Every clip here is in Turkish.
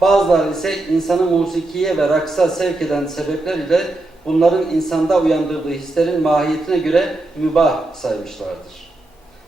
Bazıları ise insanı musikiye ve raksa sevk eden sebepler ile bunların insanda uyandırdığı hislerin mahiyetine göre mübah saymışlardır.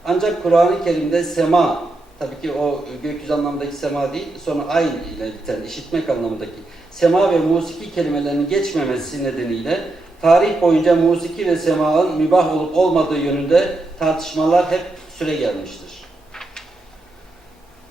Ancak Kur'an-ı Kerim'de sema, tabii ki o gökyüzü anlamındaki sema değil, sonra ayn ile biten, işitmek anlamındaki sema ve musiki kelimelerinin geçmemesi nedeniyle tarih boyunca musiki ve semanın mübah olup olmadığı yönünde tartışmalar hep süre gelmiştir.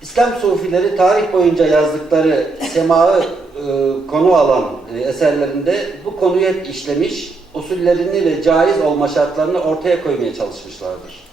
İslam sufileri tarih boyunca yazdıkları semaı e, konu alan e, eserlerinde bu konuyu hep işlemiş, usullerini ve caiz olma şartlarını ortaya koymaya çalışmışlardır.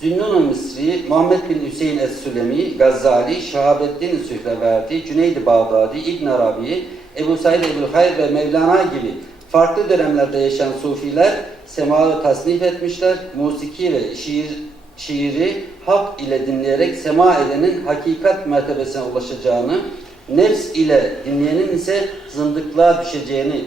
Zünnun Mısri, Muhammed bin Hüseyin Es-Sülemi, Gazali, Şahabettin Sühreverdi, Cüneyd-i Bağdadi, İbn Arabi, Ebu Said Ebu Hayr ve Mevlana gibi farklı dönemlerde yaşayan sufiler semağı tasnif etmişler, musiki ve şiir şiiri hak ile dinleyerek sema edenin hakikat mertebesine ulaşacağını, nefs ile dinleyenin ise zındıklığa düşeceğini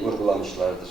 vurgulamışlardır.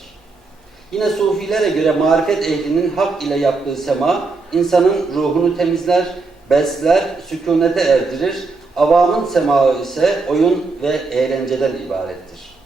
Yine sufilere göre marifet ehlinin hak ile yaptığı sema, insanın ruhunu temizler, besler, sükunete erdirir. Avamın semağı ise oyun ve eğlenceden ibarettir.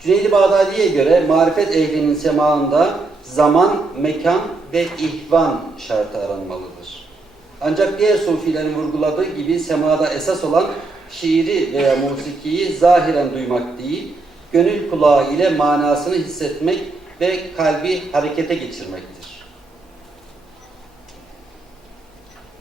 Cüneyd-i Bağdadi'ye göre marifet ehlinin semağında zaman, mekan ve ihvan şartı aranmalıdır. Ancak diğer sufilerin vurguladığı gibi semada esas olan şiiri veya musikiyi zahiren duymak değil, gönül kulağı ile manasını hissetmek ve kalbi harekete geçirmektir.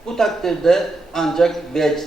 Bu takdirde ancak vecd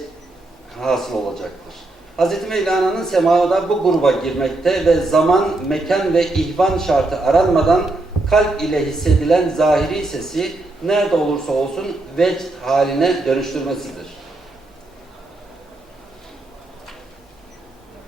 hasıl olacaktır. Hz. Mevlana'nın semada bu gruba girmekte ve zaman, mekan ve ihvan şartı aranmadan kalp ile hissedilen zahiri sesi nerede olursa olsun vecd haline dönüştürmesidir.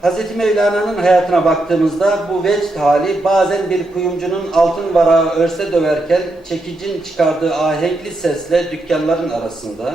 Hz. Mevlana'nın hayatına baktığımızda bu vecd hali bazen bir kuyumcunun altın varağı örse döverken çekicin çıkardığı ahenkli sesle dükkanların arasında,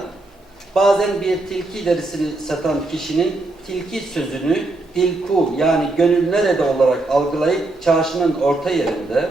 bazen bir tilki derisini satan kişinin tilki sözünü dilku yani gönül nerede olarak algılayıp çarşının orta yerinde,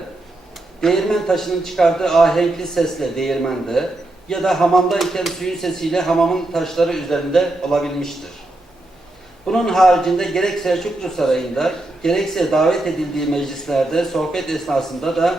değirmen taşının çıkardığı ahenkli sesle değirmende ya da hamamdayken suyun sesiyle hamamın taşları üzerinde olabilmiştir. Bunun haricinde gerek Selçuklu Sarayı'nda gerekse davet edildiği meclislerde sohbet esnasında da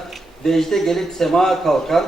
vecde gelip semaya kalkan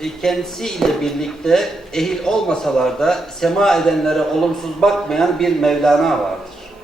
e, kendisiyle birlikte ehil olmasalar da sema edenlere olumsuz bakmayan bir Mevlana vardır.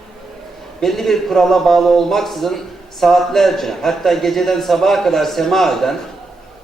Belli bir kurala bağlı olmaksızın saatlerce hatta geceden sabaha kadar sema eden,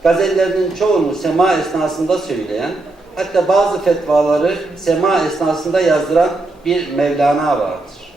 gazellerinin çoğunu sema esnasında söyleyen, hatta bazı fetvaları sema esnasında yazdıran bir Mevlana vardır.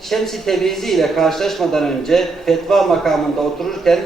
Şems-i Tebrizi ile karşılaşmadan önce fetva makamında otururken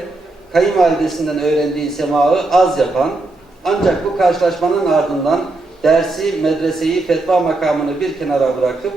kayınvalidesinden öğrendiği semağı az yapan, ancak bu karşılaşmanın ardından dersi, medreseyi, fetva makamını bir kenara bırakıp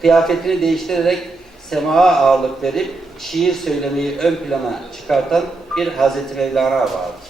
kıyafetini değiştirerek semağa ağırlık verip şiir söylemeyi ön plana çıkartan bir Hazreti Mevlana vardır.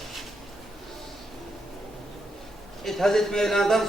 Evet, Hazreti Mevlana'dan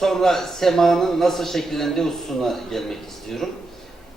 sonra semanın nasıl şekillendiği hususuna gelmek istiyorum.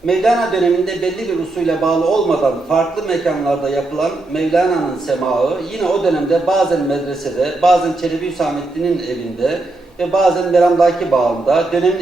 Mevlana döneminde belli bir usule bağlı olmadan farklı mekanlarda yapılan Mevlana'nın semağı yine o dönemde bazen medresede, bazen Çelebi Hüsamettin'in evinde ve bazen Meramdaki bağında, dönemin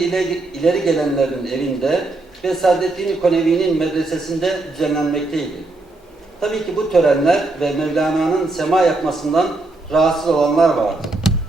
ileri, gelenlerin evinde ve Saadettin Konevi'nin medresesinde düzenlenmekteydi. Tabii ki bu törenler ve Mevlana'nın sema yapmasından rahatsız olanlar vardı.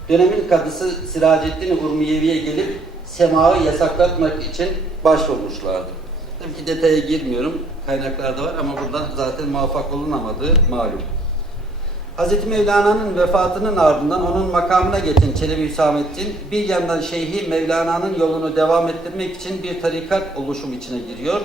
Dönemin kadısı Siracettin Urmiyevi'ye gelip semağı yasaklatmak için başvurmuşlardı. Tabii ki detaya girmiyorum. Kaynaklarda var ama burada zaten muvaffak olunamadığı malum. Hz. Mevlana'nın vefatının ardından onun makamına geçen Çelebi Hüsamettin bir yandan Şeyhi Mevlana'nın yolunu devam ettirmek için bir tarikat oluşum içine giriyor.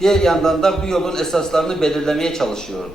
Diğer yandan da bu yolun esaslarını belirlemeye çalışıyordu.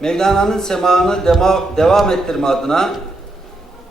Mevlana'nın semağını devam ettirme adına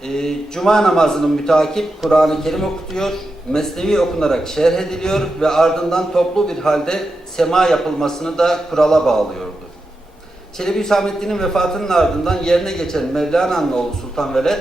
e, Cuma namazının mütakip Kur'an-ı Kerim okutuyor, mesnevi okunarak şerh ediliyor ve ardından toplu bir halde sema yapılmasını da kurala bağlıyordu. Çelebi Hüsamettin'in vefatının ardından yerine geçen Mevlana'nın oğlu Sultan Veled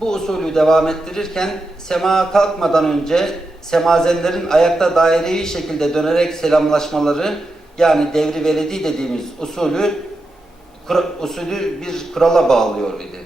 bu usulü devam ettirirken sema kalkmadan önce semazenlerin ayakta dairevi şekilde dönerek selamlaşmaları yani devri veledi dediğimiz usulü kura- usulü bir kurala bağlıyor idi.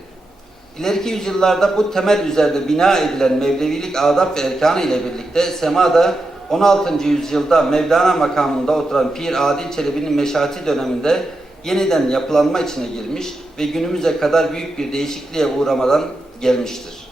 İleriki yüzyıllarda bu temel üzerinde bina edilen Mevlevilik adab ve erkanı ile birlikte semada 16. yüzyılda Mevlana makamında oturan Pir Adil Çelebi'nin meşati döneminde yeniden yapılanma içine girmiş ve günümüze kadar büyük bir değişikliğe uğramadan gelmiştir.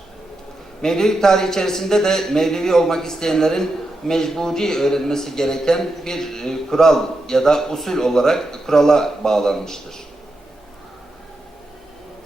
Mevlevi tarihi içerisinde de Mevlevi olmak isteyenlerin mecburi öğrenmesi gereken bir e, kural ya da usul olarak kurala bağlanmıştır.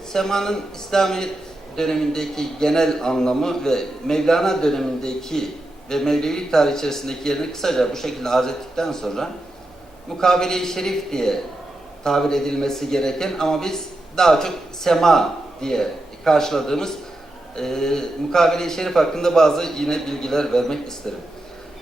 Semanın İslamiyet dönemindeki genel anlamı ve Mevlana dönemindeki ve Mevlevi tarih içerisindeki yerini kısaca bu şekilde arz ettikten sonra mukabele-i şerif diye tabir edilmesi gereken ama biz daha çok sema diye karşıladığımız e, mukabele-i şerif hakkında bazı yine bilgiler vermek isterim.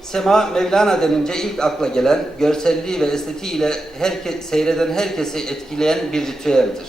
Sema Mevlana denince ilk akla gelen görselliği ve estetiğiyle herke, seyreden herkesi etkileyen bir ritüeldir.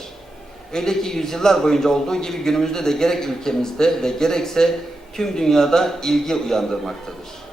Öyle ki yüzyıllar boyunca olduğu gibi günümüzde de gerek ülkemizde ve gerekse tüm dünyada ilgi uyandırmaktadır.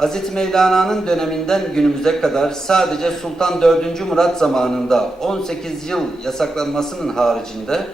Hz. Mevlana'nın döneminden günümüze kadar sadece Sultan 4. Murat zamanında 18 yıl yasaklanmasının haricinde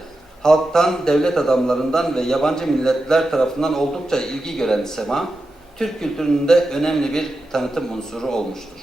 halktan, devlet adamlarından ve yabancı milletler tarafından oldukça ilgi gören sema, Türk kültüründe önemli bir tanıtım unsuru olmuştur.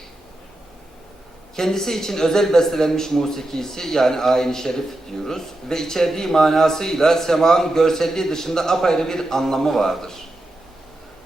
Kendisi için özel bestelenmiş musikisi yani ayin-i şerif diyoruz ve içerdiği manasıyla semanın görselliği dışında apayrı bir anlamı vardır.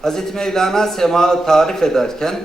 Hz. Mevlana semaı tarif ederken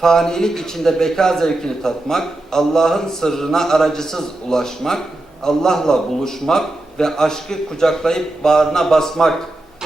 fanilik içinde beka zevkini tatmak, Allah'ın sırrına aracısız ulaşmak, Allah'la buluşmak ve aşkı kucaklayıp bağrına basmak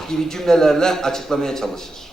gibi cümlelerle açıklamaya çalışır.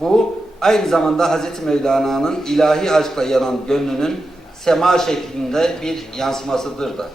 Bu aynı zamanda Hz. Mevlana'nın ilahi aşkla yanan gönlünün sema şeklinde bir yansımasıdır da.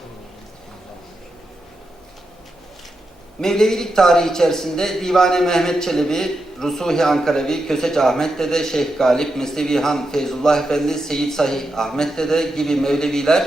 Mevlevilik tarihi içerisinde Divane Mehmet Çelebi, Rusuhi Ankaravi, Köseç Ahmet Dede, Şeyh Galip, Mesnevi Han Feyzullah Efendi, Seyyid Sahih Ahmet Dede gibi Mevleviler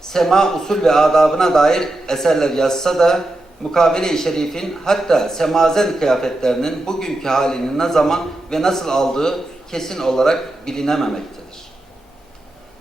sema usul ve adabına dair eserler yazsa da Mukabele-i Şerif'in hatta semazen kıyafetlerinin bugünkü halini ne zaman ve nasıl aldığı kesin olarak bilinememektedir.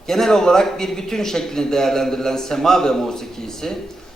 Genel olarak bir bütün şeklinde değerlendirilen sema ve musikisi,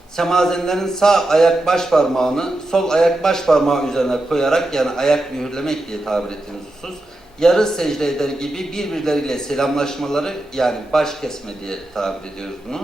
semazenlerin sağ ayak baş parmağını sol ayak baş parmağı üzerine koyarak yani ayak mühürlemek diye tabir ettiğimiz husus, yarı secde eder gibi birbirleriyle selamlaşmaları yani baş kesme diye tabir ediyoruz bunu.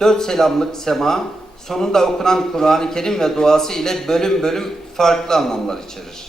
Dört selamlık sema, sonunda okunan Kur'an-ı Kerim ve duası ile bölüm bölüm farklı anlamlar içerir.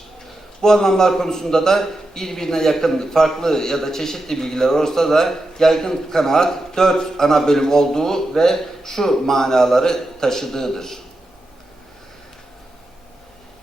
Bu anlamlar konusunda da birbirine yakın, farklı ya da çeşitli bilgiler olsa da yaygın kanaat dört ana bölüm olduğu ve şu manaları taşıdığıdır.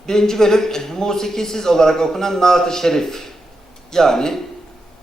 Birinci bölüm musikisiz olarak okunan Naat-ı Şerif yani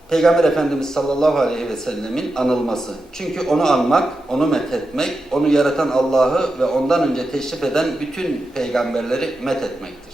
Peygamber Efendimiz sallallahu aleyhi ve sellemin anılması. Çünkü onu anmak, onu methetmek, onu yaratan Allah'ı ve ondan önce teşrif eden bütün peygamberleri methetmektir.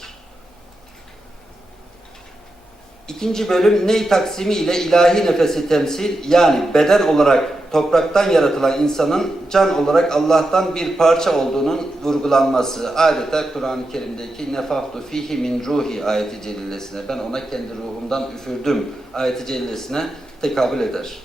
İkinci bölüm ney taksimi ile ilahi nefesi temsil yani beden olarak topraktan yaratılan insanın can olarak Allah'tan bir parça olduğunun vurgulanması. Adeta Kur'an-ı Kerim'deki nefahtu fihi min ruhi ayeti celilesine ben ona kendi ruhumdan üfürdüm ayeti celilesine tekabül eder.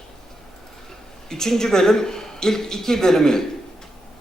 Üçüncü bölüm ilk iki bölümü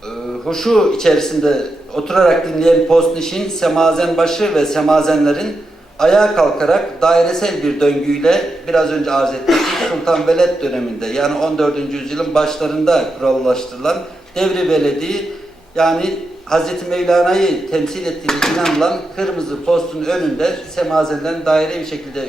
e, huşu içerisinde oturarak dinleyen postnişin semazen başı ve semazenlerin ayağa kalkarak dairesel bir döngüyle biraz önce arz ettiğim Sultan Veled döneminde yani 14. yüzyılın başlarında kurallaştırılan devri veledi yani Hz. Mevlana'yı temsil ettiğine inanılan kırmızı postun önünde semazenlerin daire bir şekilde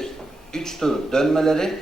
üç tur dönmeleri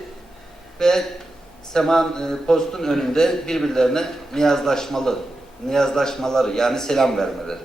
ve seman e, postun önünde birbirlerine niyazlaşmalı, niyazlaşmaları yani selam vermeleri.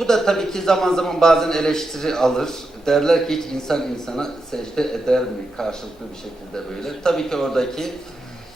Bu da tabii ki zaman zaman bazen eleştiri alır. Derler ki hiç insan insana secde eder mi karşılıklı bir şekilde böyle. Tabii ki oradaki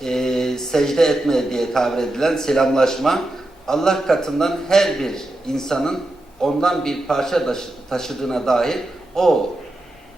e, secde etme diye tabir edilen selamlaşma Allah katından her bir insanın ondan bir parça taşıdığına dair o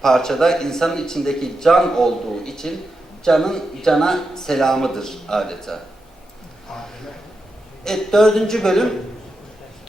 parçada insanın içindeki can olduğu için canın cana selamıdır adeta. Evet dördüncü bölüm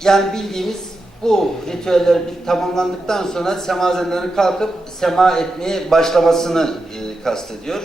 yani bildiğimiz bu ritüeller tamamlandıktan sonra semazenlerin kalkıp sema etmeye başlamasını e, kastediyor.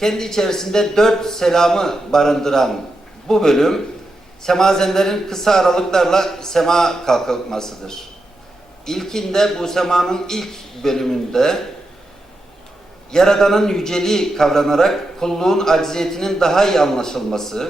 Kendi içerisinde dört selamı barındıran bu bölüm semazenlerin kısa aralıklarla sema kalkılmasıdır. İlkinde bu semanın ilk bölümünde Yaradanın yüceliği kavranarak kulluğun acziyetinin daha iyi anlaşılması,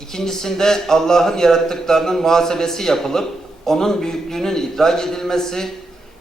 ikincisinde Allah'ın yarattıklarının muhasebesi yapılıp onun büyüklüğünün idrak edilmesi,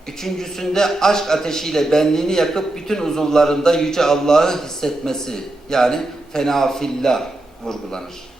üçüncüsünde aşk ateşiyle benliğini yakıp bütün uzuvlarında yüce Allah'ı hissetmesi yani fenafillah vurgulanır.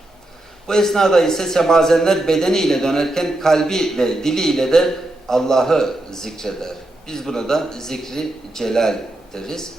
Bu esnada ise semazenler bedeniyle dönerken kalbi ve diliyle de Allah'ı zikreder. Biz buna da zikri celal deriz.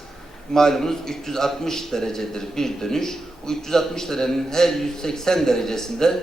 Malumunuz 360 derecedir bir dönüş. Bu 360 derecenin her 180 derecesinde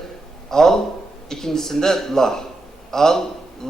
al, ikincisinde lah. Al,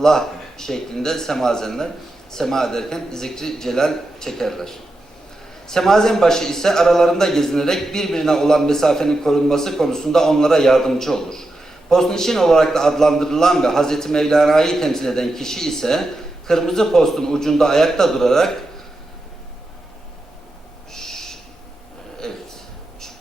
lah şeklinde semazenler sema ederken zikri celal çekerler. Semazen başı ise aralarında gezinerek birbirine olan mesafenin korunması konusunda onlara yardımcı olur. Postniçin olarak da adlandırılan ve Hz. Mevlana'yı temsil eden kişi ise kırmızı postun ucunda ayakta durarak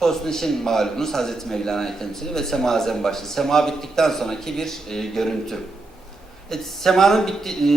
postniçin malumunuz Hz. Mevlana'yı temsili ve semazen başı. Sema bittikten sonraki bir e, görüntü. Evet, semanın bitti, e,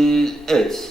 evet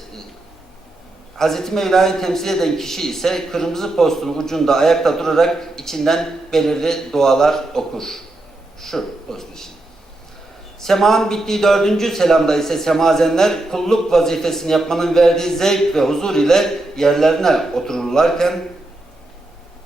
Hz. Mevla'yı temsil eden kişi ise kırmızı postun ucunda ayakta durarak içinden belirli dualar okur. Şu post için. Sema'nın bittiği dördüncü selamda ise semazenler kulluk vazifesini yapmanın verdiği zevk ve huzur ile yerlerine otururlarken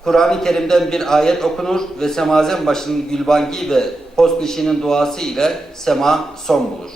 Kur'an-ı Kerim'den bir ayet okunur ve semazen başının gülbangi ve postnişinin duası ile sema son bulur.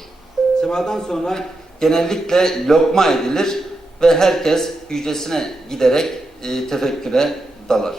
Semadan sonra genellikle lokma edilir ve herkes hücresine giderek e, tefekküre dalar.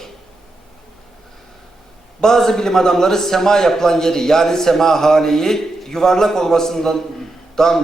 Bazı bilim adamları sema yapılan yeri yani semahaneyi yuvarlak olmasından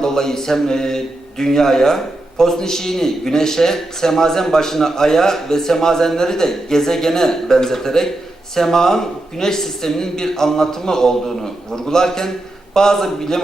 dolayı sem, e, dünyaya, postnişiğini güneşe, semazen başını aya ve semazenleri de gezegene benzeterek semanın güneş sisteminin bir anlatımı olduğunu vurgularken bazı bilim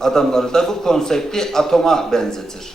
adamları da bu konsepti atoma benzetir.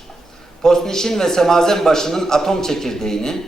Postnişin ve semazen başının atom çekirdeğini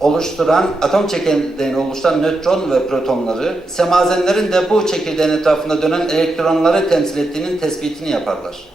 oluşturan, atom çekirdeğini oluşturan nötron ve protonları, semazenlerin de bu çekirdeğin etrafında dönen elektronları temsil ettiğinin tespitini yaparlar.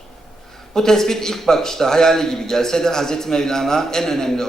Bu tespit ilk bakışta hayali gibi gelse de Hz. Mevlana en önemli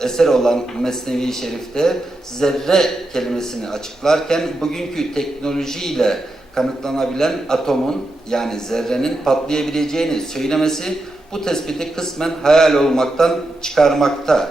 eser olan Mesnevi Şerif'te zerre kelimesini açıklarken bugünkü teknolojiyle kanıtlanabilen atomun yani zerrenin patlayabileceğini söylemesi bu tespiti kısmen hayal olmaktan çıkarmakta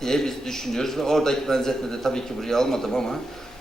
diye biz düşünüyoruz ve oradaki benzetmede tabii ki buraya almadım ama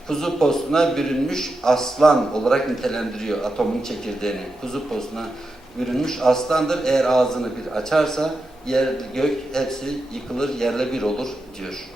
kuzu postuna bürünmüş aslan olarak nitelendiriyor atomun çekirdeğini. Kuzu postuna bürünmüş aslandır. Eğer ağzını bir açarsa yer gök hepsi yıkılır, yerle bir olur diyor.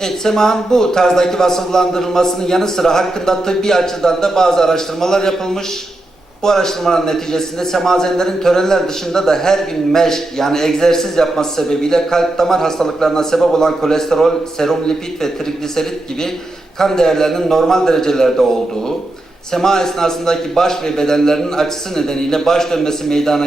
Semanın bu tarzdaki vasıflandırılmasının yanı sıra hakkında tıbbi açıdan da bazı araştırmalar yapılmış. Bu araştırmaların neticesinde semazenlerin törenler dışında da her gün meşk yani egzersiz yapması sebebiyle kalp damar hastalıklarına sebep olan kolesterol, serum lipid ve trigliserit gibi kan değerlerinin normal derecelerde olduğu, sema esnasındaki baş ve bedenlerinin açısı nedeniyle baş dönmesi meydana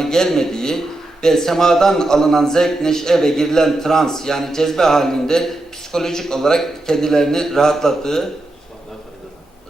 gelmediği ve semadan alınan zevk, neşe ve girilen trans yani cezbe halinde psikolojik olarak kendilerini rahatlattığı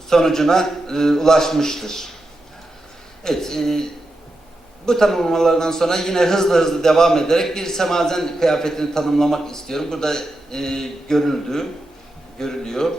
sonucuna e, ulaşmıştır. Evet, e, bu tanımlamalardan sonra yine hızlı hızlı devam ederek bir semazen kıyafetini tanımlamak istiyorum. Burada e, görüldü, görülüyor.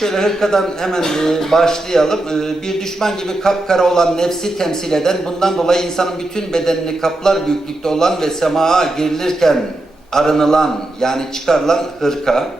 Şöyle hırkadan hemen e, başlayalım. E, bir düşman gibi kapkara olan nefsi temsil eden, bundan dolayı insanın bütün bedenini kaplar büyüklükte olan ve semaa girilirken arınılan yani çıkarılan hırka.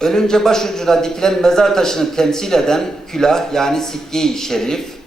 Ölünce başucuna dikilen mezar taşını temsil eden külah yani sikke-i şerif.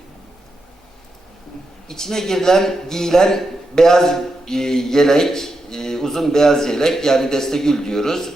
İçine girilen, giyilen beyaz e, yelek, e, uzun beyaz yelek yani destegül diyoruz.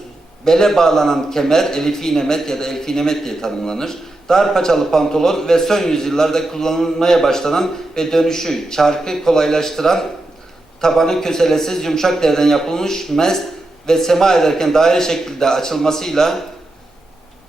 Bele bağlanan kemer, elifi nemet ya da elfi nemet diye tanımlanır. Dar paçalı pantolon ve son yüzyıllarda kullanılmaya başlanan ve dönüşü, çarkı kolaylaştıran tabanı köselesiz yumuşak deriden yapılmış mest ve sema ederken daire şeklinde açılmasıyla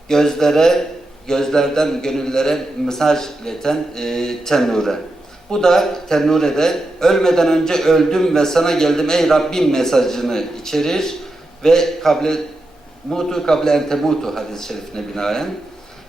gözlere, gözlerden gönüllere mesaj ileten e, tennure. Bu da tennure'de ölmeden önce öldüm ve sana geldim ey Rabbim mesajını içerir ve kable mutu kable ente mutu hadis-i şerifine binaen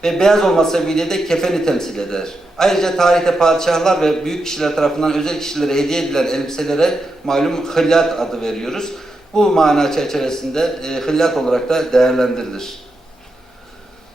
ve beyaz olması sebebiyle de kefeni temsil eder. Ayrıca tarihte padişahlar ve büyük kişiler tarafından özel kişilere hediye edilen elbiselere malum hıllat adı veriyoruz. Bu mana çerçevesinde e, hıllat olarak da değerlendirilir.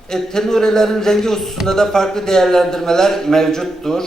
E, tenurelerin rengi hususunda da farklı değerlendirmeler mevcuttur.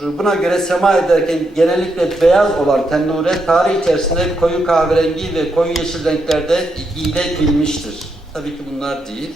Buna göre sema ederken genellikle beyaz olan tenure tarih içerisinde koyu kahverengi ve koyu yeşil renklerde giyilebilmiştir. Tabii ki bunlar değil.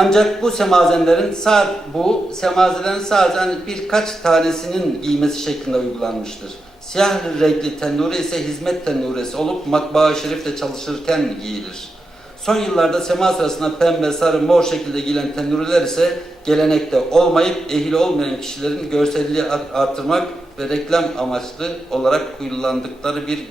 Ancak bu semazenlerin sa bu semazelerin sadece birkaç tanesinin giymesi şeklinde uygulanmıştır. Siyah renkli tennure ise hizmet tennuresi olup matbaa şerifte çalışırken giyilir. Son yıllarda sema sırasında pembe, sarı, mor şekilde giyilen tennureler ise gelenekte olmayıp ehli olmayan kişilerin görselliği art- artırmak ve reklam amaçlı olarak kullandıkları bir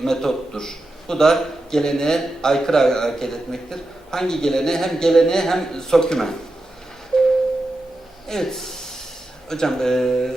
metottur. Bu da geleneğe aykırı hareket etmektir. Hangi geleneğe? Hem geleneğe hem söküme. Evet. Hocam eee,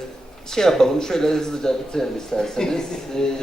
şey yapalım, şöyle hızlıca bitirelim isterseniz. Eee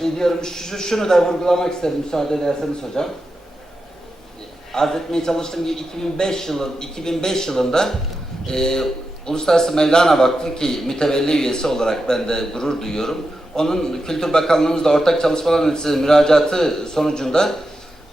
biliyorum şu, şunu da vurgulamak isterim müsaade ederseniz hocam arz etmeye çalıştığım gibi 2005 yılı 2005 yılında e, Uluslararası Mevlana Vakfı ki mütevelli üyesi olarak ben de gurur duyuyorum. Onun Kültür Bakanlığımızla ortak çalışmalar neticesinde müracaatı sonucunda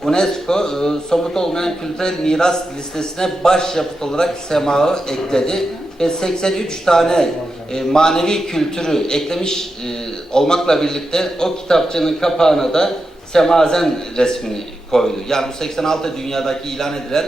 UNESCO e, somut olmayan kültürel miras listesine başyapıt olarak semağı ekledi ve 83 tane e, manevi kültürü eklemiş e, olmakla birlikte o kitapçının kapağına da semazen resmini koydu. Yani bu 86 dünyadaki ilan edilen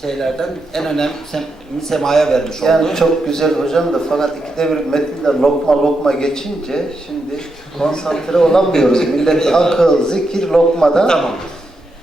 şeylerden en önemli sem- semaya vermiş oldu. Yani çok güzel hocam da fakat ikide bir metinde lokma lokma geçince şimdi konsantre olamıyoruz. Millet akıl, zikir lokmadan Tamam.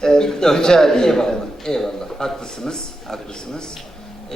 e, rica edeyim. Eyvallah. Eyvallah. Haklısınız. Haklısınız. Ee,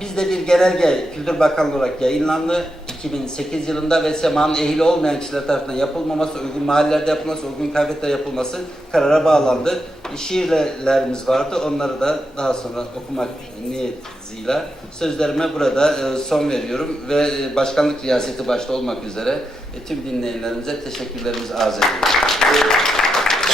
bizde bir genelge Kültür Bakanlığı olarak yayınlandı. 2008 yılında ve semanın ehli olmayan kişiler tarafından yapılmaması, uygun mahallelerde yapılması, uygun kıyafetle yapılması karara bağlandı. Şiirlerimiz vardı. Onları da daha sonra okumak niyetiyle sözlerime burada e, son veriyorum ve e, başkanlık riyaseti başta olmak üzere e, tüm dinleyenlerimize teşekkürlerimizi arz ediyorum.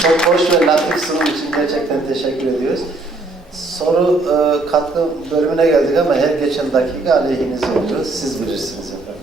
Çok hoş ve latif sunum için gerçekten teşekkür ediyoruz. Soru e, katkı bölümüne geldik ama her geçen dakika aleyhinize oluyor. Siz bilirsiniz efendim.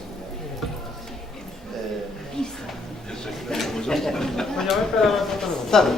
Hocam hep beraber alalım. tabii.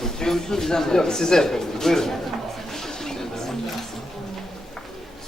Tutuyor musunuz? Yok size efendim. Buyurun.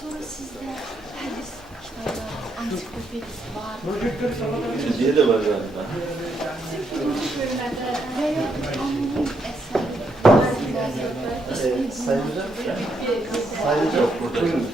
Sonra sizde hadis kitabı, ansiklopedi var. Projektörü sana da Türkiye de var galiba. E, Sayın Hocam. Sayın Hocam. Buyurun.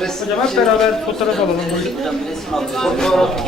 Resim Hocam hep beraber fotoğraf alalım. Hocam bir resim alıyoruz. Fotoğraf.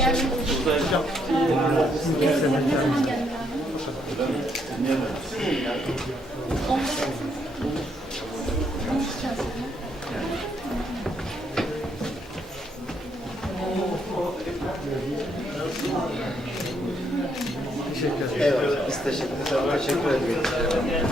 Eyvallah. Biz teşekkür ederiz. Teşekkür ediyoruz.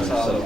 Sağ olun.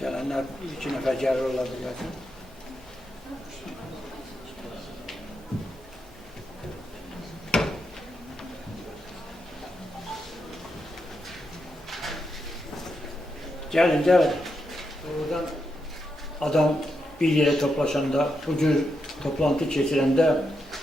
Gelenler iki nefer gelir olabilir. Gelin gelin. Oradan adam bir yere toplaşanda, bu cür toplantı keçirəndə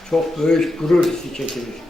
çok büyük gurur hissi keçirir.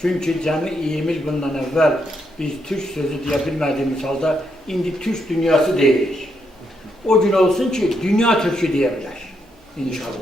Çünkü cəmi 20 il bundan evvel biz Türk sözü diye bilmediğimiz halde indi Türk dünyası deyirik. O gün olsun ki dünya Türkü diye bilir. İnşallah.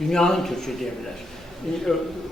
Dünyanın Türkü diye bilir.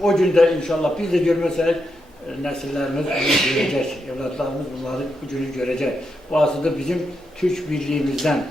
O günde inşallah biz de görmesek e, nesillerimiz bunu görecek, evlatlarımız bunları bu günü görecek. Bu aslında bizim Türk birliğimizden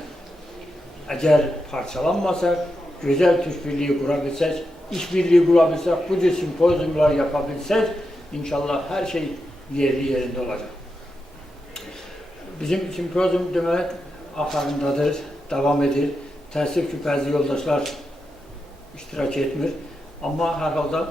eğer parçalanmasak, güzel Türk birliği kurabilsek, işbirliği kurabilsek, bu tür simpozyumlar yapabilsek inşallah her şey yerli yerinde olacak. Bizim simpozyum demek axarındadır, devam edir. Təəssüf ki, bəzi yoldaşlar iştirak etmir. Amma hər halda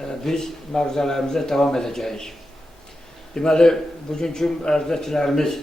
e, biz məruzələrimizə davam edəcəyik. Deməli, bugünkü ərzəklərimiz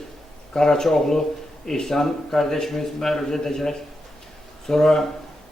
Karaçoğlu İhsan kardeşimiz meruz edecek. Sonra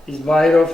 İzbairov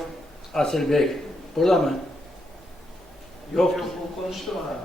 Asilbek. Burada mı? Yok. o konuştu bana.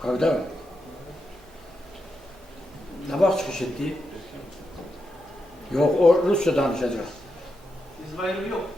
Kavda mı? Ne bak çıkış etti? Yok o Rusça danışacak. İsmail yok.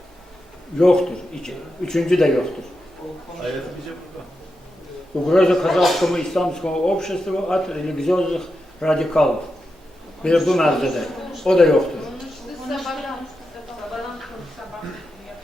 Yoktur. İki, üçüncü de yoktur. Hayat bize burada. Угроза казахскому исламскому обществу от религиозных радикалов. Bir bu mevzuda. O da yoktur.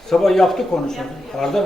Sabah yaptı konuşma. Pardon.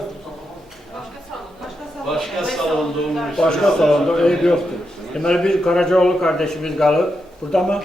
Başka salonda olmuş. Başka salonda ev yoktu. Deməli bir Karacaoğlu kardeşimiz qalıb. Burada mı?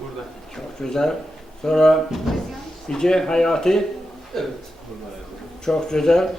Burada. Çok güzel. Sonra Bice Hayati. Çok güzel.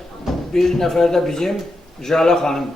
Bir nefer de bizim Jale Hanım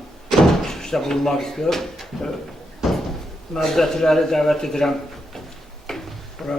işte bulunmak istiyor. Məzdətiləri dəvət edirəm. Bura.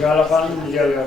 Hanım gəlir.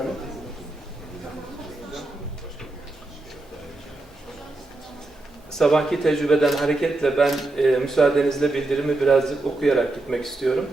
Sabahki tecrübeden hareketle ben e, müsaadenizle bildirimi birazcık okuyarak gitmek istiyorum.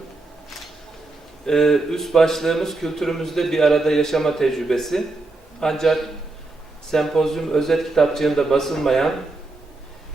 E, üst başlığımız kültürümüzde bir arada yaşama tecrübesi. Ancak sempozyum özet kitapçığında basılmayan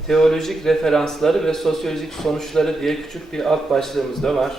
teolojik referansları ve sosyolojik sonuçları diye küçük bir alt başlığımız da var.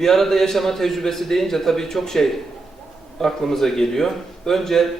Bir arada yaşama tecrübesi deyince tabii çok şey aklımıza geliyor. Önce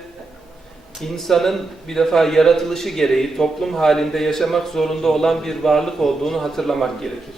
insanın bir defa yaratılışı gereği toplum halinde yaşamak zorunda olan bir varlık olduğunu hatırlamak gerekir.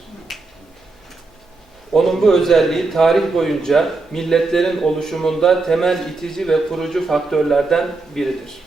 Onun bu özelliği tarih boyunca milletlerin oluşumunda temel itici ve kurucu faktörlerden biridir.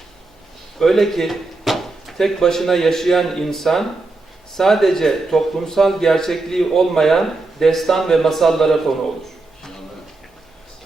Öyle ki tek başına yaşayan insan sadece toplumsal gerçekliği olmayan destan ve masallara konu olur.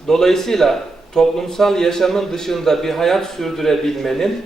Dolayısıyla toplumsal yaşamın dışında bir hayat sürdürebilmenin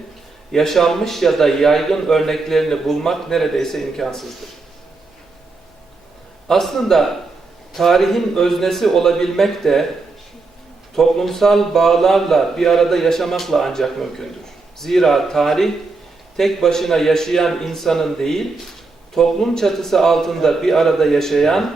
yaşanmış ya da yaygın örneklerini bulmak neredeyse imkansızdır. Aslında tarihin öznesi olabilmek de toplumsal bağlarla bir arada yaşamakla ancak mümkündür. Zira tarih tek başına yaşayan insanın değil, toplum çatısı altında bir arada yaşayan,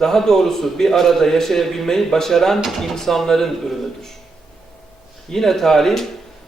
daha doğrusu bir arada yaşayabilmeyi başaran insanların ürünüdür. Yine tarih,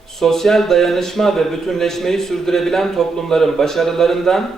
sosyal dayanışma ve bütünleşmeyi sürdürebilen toplumların başarılarından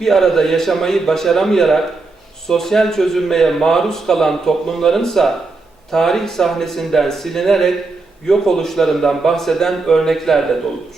bir arada yaşamayı başaramayarak sosyal çözülmeye maruz kalan toplumlarınsa tarih sahnesinden silinerek yok oluşlarından bahseden örneklerle doludur.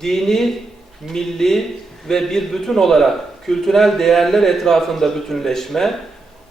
Dini, milli ve bir bütün olarak kültürel değerler etrafında bütünleşme,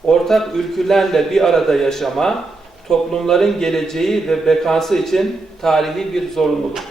ortak ülkülerle bir arada yaşama, toplumların geleceği ve bekası için tarihi bir zorunluluktur.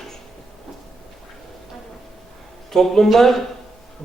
Toplumlar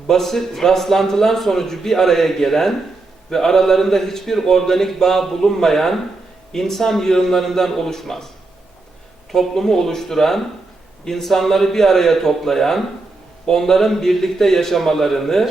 basit rastlantılar sonucu bir araya gelen ve aralarında hiçbir organik bağ bulunmayan insan yığınlarından oluşmaz. Toplumu oluşturan, insanları bir araya toplayan, onların birlikte yaşamalarını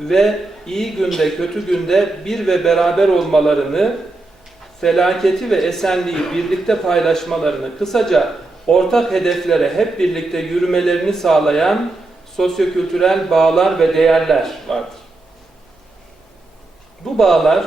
ve iyi günde kötü günde bir ve beraber olmalarını, felaketi ve esenliği birlikte paylaşmalarını, kısaca ortak hedeflere hep birlikte yürümelerini sağlayan sosyokültürel bağlar ve değerler vardır. Bu bağlar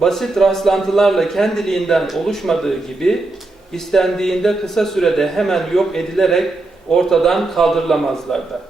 basit rastlantılarla kendiliğinden oluşmadığı gibi istendiğinde kısa sürede hemen yok edilerek ortadan kaldırılamazlar da.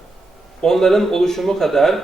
Onların oluşumu kadar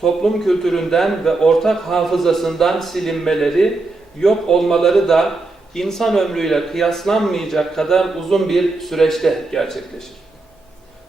toplum kültüründen ve ortak hafızasından silinmeleri, yok olmaları da insan ömrüyle kıyaslanmayacak kadar uzun bir süreçte gerçekleşir.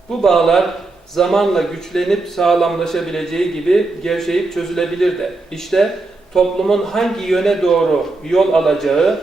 Bu bağlar zamanla güçlenip sağlamlaşabileceği gibi gevşeyip çözülebilir de. İşte toplumun hangi yöne doğru yol alacağı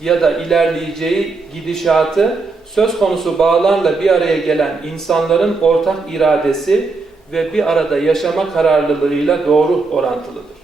ya da ilerleyeceği gidişatı söz konusu bağlarla bir araya gelen insanların ortak iradesi ve bir arada yaşama kararlılığıyla doğru orantılıdır.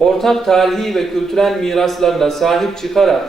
Ortak tarihi ve kültürel miraslarına sahip çıkarak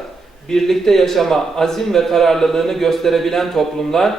birlikte yaşama azim ve kararlılığını gösterebilen toplumlar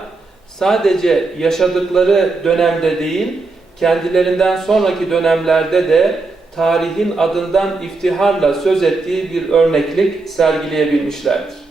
sadece yaşadıkları dönemde değil, kendilerinden sonraki dönemlerde de tarihin adından iftiharla söz ettiği bir örneklik sergileyebilmişlerdir.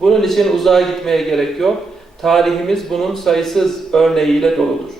Bunun için uzağa gitmeye gerek yok. Tarihimiz bunun sayısız örneğiyle doludur.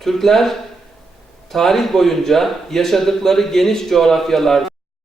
Türkler tarih boyunca yaşadıkları geniş coğrafyalarda